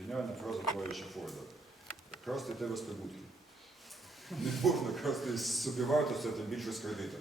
Геніальна фраза товариша Форда. Красти треба з прибутку. Не можна красти з собівартості, тим більше з кредита.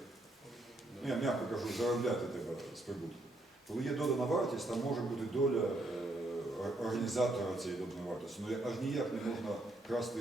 Я м'яко кажу, заробляти треба з прибутку. Коли є додана вартість, там може бути доля е, організатора цієї доданої вартості. Ну аж ніяк не можна красти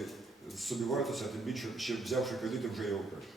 з собівартості, а тим більше ще взявши кредити, вже його краще.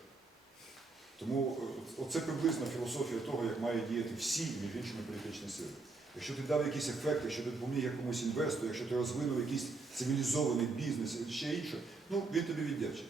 Тому е, оце приблизно філософія того, як мають діяти всі, між іншими, політичні сили. Якщо ти дав якийсь ефект, якщо ти допоміг якомусь інвестору, якщо ти розвинув якийсь цивілізований бізнес і ще інше, ну він тобі віддячить.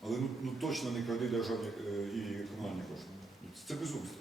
Але ну, ну точно не кради державні і комунальні кошти. Ну, Це безумство.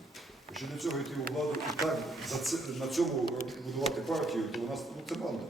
Якщо для цього йти у владу і так за це, на цьому будувати партію, то нас ну, це банда.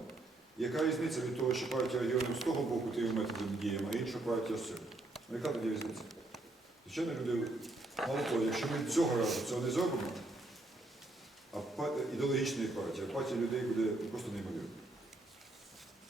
Яка різниця від того, що партія регіонів з того боку тими методами діє, а інша партія з цього? Ну яка тоді різниця? Звичайно, люди, мало того, якщо ми цього разу цього не зробимо, ідеологічної партії, а партія людей буде просто неймовірна.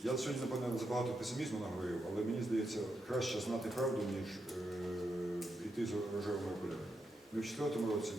Я сьогодні, напевно, забагато песимізму наговорив, але мені здається, краще знати правду, ніж е, йти з рожевими окулярами. Ми в четвертому році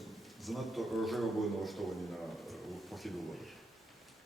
занадто рожево були налаштовані на е, похід у владу.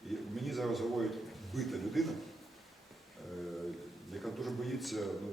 І мені зараз говорить бита людина, е, яка дуже боїться, ну,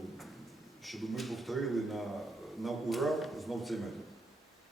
щоб ми повторили на, на ура знов цей метод.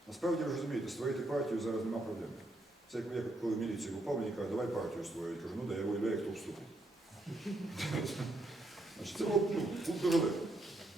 Насправді ви розумієте, створити партію зараз нема проблем. Це як я коли в міліцію попав, мені кажуть, давай партію створюють. Кажу, ну да, я уявляю, хто вступить. Значить, це було ну, було дуже легко.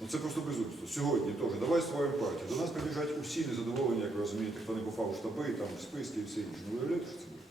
Ну це просто безумство. Сьогодні теж давай створимо партію. До нас прибіжать усі незадоволені, як ви розумієте, хто не попав у штаби, там, в списки і все інше. Ну уявляєте, що це буде?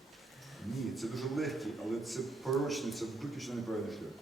Ні, це дуже легкий, але це порочний, це виключно неправильний шлях.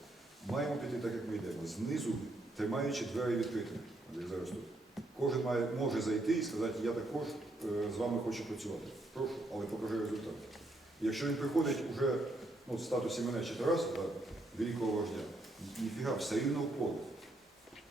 Маємо піти так, як ми йдемо. Знизу, тримаючи двері відкритими, як зараз тут. Кожен має, може зайти і сказати, я також е, з вами хочу працювати. Прошу, але покажи результат. Якщо він приходить уже ну, в статусі мене чи Тараса, да, великого вождя, ніфіга, все рівно в поле.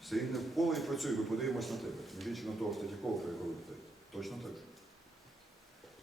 Все рівно в поле і працює, ми подивимось на тебе. Між іншим на того Статікова, про якого ви питаєте. Точно так же.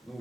Ну,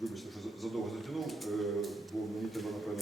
вибачте, що задовго затягнув, е, бо мені треба, напевно,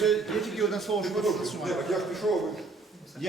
Це є тільки одне слово щодо фінансування. Я пішов,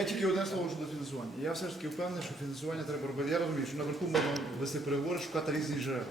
тільки одне слово щодо фінансування. Я все ж таки впевнений, що фінансування треба робити. Я розумію, що наверху можна вести переговори, шукати різні джерела.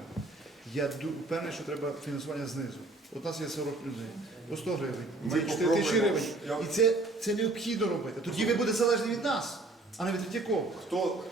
Я впевнений, що треба фінансування знизу. От нас є 40 людей. По 100 гривень. Ми Це 4 тисячі гривень. І це, це необхідно робити. Тоді ви будете залежні від нас, а не від Третьякова. Хто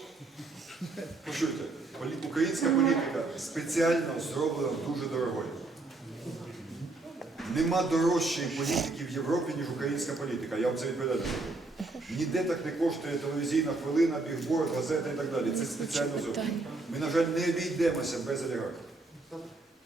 почуйте, українська політика спеціально зроблена дуже дорогою. Нема дорожчої політики в Європі, ніж українська політика. Я вам це відповідаю. Ніде так не коштує телевізійна хвилина, бігборд, газета і так далі. Це спеціально зроблено. Ми, на жаль, не обійдемося без олігархів.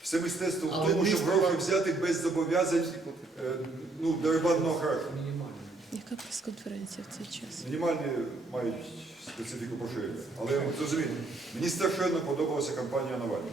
Все мистецтво в тому, щоб гроші взяти без зобов'язань е, ну, дерибанного характеру. Яка прес-конференція в цей час? Мінімальні мають специфіку поширення. Але розумієте, мені страшенно подобалася кампанія Навального.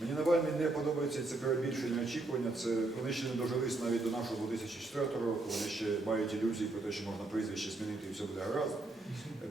Мені Навальний не подобається це перебільшення очікування. Це вони ще не дожились навіть до нашого 2004 року. Вони ще мають ілюзії про те, що можна прізвище змінити і все буде гаразд.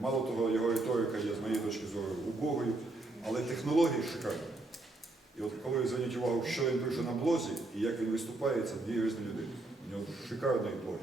Мало того, його риторика є з моєї точки зору убогою, але технології шикарні. І от коли зверніть увагу, що він пише на блозі і як він виступає, це дві різні людини. У нього шикарний блог.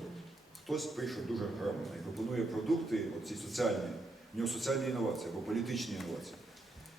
Хтось пише дуже грамотно і пропонує продукти, оці соціальні, в нього соціальні інновації або політичні інновації.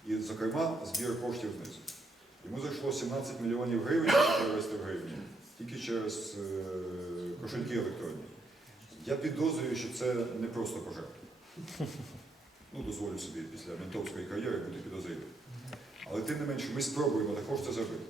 І, зокрема, збір коштів знизу. Йому зайшло 17 мільйонів гривень, перевести в гривні, тільки через е, кошельки електронні. Я підозрюю, що це не просто пожертва. Ну, дозволю собі після ментовської кар'єри бути підозрілим. Але тим не менше, ми спробуємо також це зробити.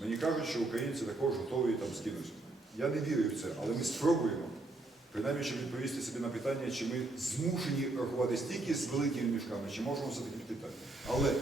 Мені кажуть, що українці також готові там скинути. Я не вірю в це, але ми спробуємо. Принаймні, щоб відповісти собі на питання, чи ми змушені рахувати стільки з великими мішками, чи можемо все-таки піти так. Але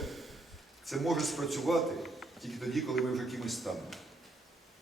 це може спрацювати тільки тоді, коли ми вже кимось станемо.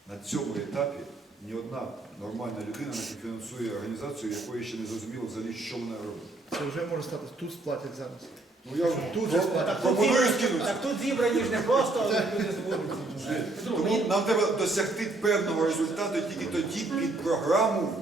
На цьому етапі ні одна нормальна людина не фінансує організацію, якої ще не зрозуміло взагалі, що вона робить. Це вже може стати тут сплатять зараз. Ну я Тут же сплатять. Так тут, пропоную зібрані, скинути. так тут зібрані ж не просто але люди з вулиці. Тому нам треба досягти певного результату тільки тоді під програму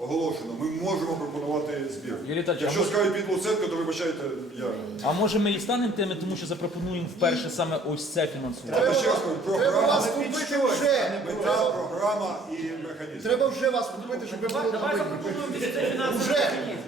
оголошено. Ми можемо пропонувати збір. Юрій Віталійович, Якщо а може- скажуть під Луценко, то вибачайте, я. А може ми і станемо теми, тому що запропонуємо вперше саме ось це фінансування? Треба ще раз кажу, Треба програма, вас купити вже. мета, програма і механізм. Треба вже вас купити, щоб ви були Давай запропонуємо це фінансовий Вже. механізм.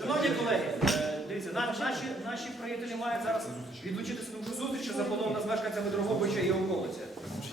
Шановні колеги, е, дивіться, на- наші, наші приятелі мають зараз відлучитися, тому що зустрічі запланована з мешканцями Дрогобича і околиці.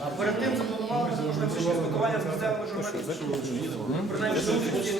А перед тим запланували ще спілкування з місцевими журналістами. Принаймні, зустрічі.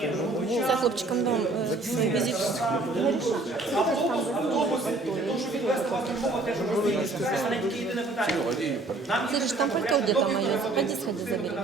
Ні, Дрогобича. Це хлопчикам дом е, свої візити. Автобус, автобуси, для того, щоб відвести вас Дрогобича, теж розумієте. Це не тільки єдине питання. Нам Ты же там пальто где-то мое. Сходи, сходи, забери.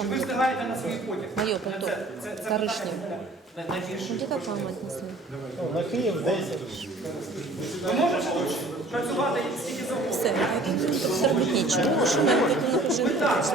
Чи ви встигаєте на свій потяг? Моє пальто. Це- це- це Коричневе. Найбільше. Где как вам отнесли? Ви можете працювати стільки завгодно. Все, тут робити нічого. Що ми тут не